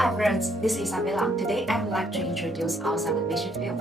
Hi friends, this is Isabella. Today I would like to introduce our sublimation film.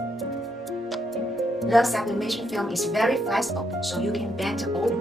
The sublimation film is very flexible, so you can bend over,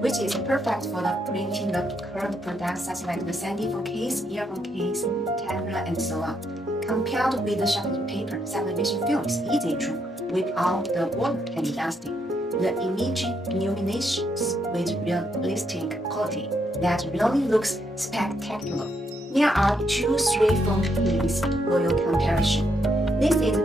which is perfect for the printing the curved products such like the CD4 case, earphone case, tablet, and so on. Compared with the sharpening paper, sublimation film is easy to wipe out the water and dust. The image illuminations with realistic quality that really looks spectacular. Here are two three phone keys for your comparison. This is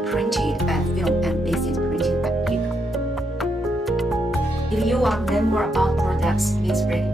printed by film and this is printed by paper. If you want to learn more about products, please read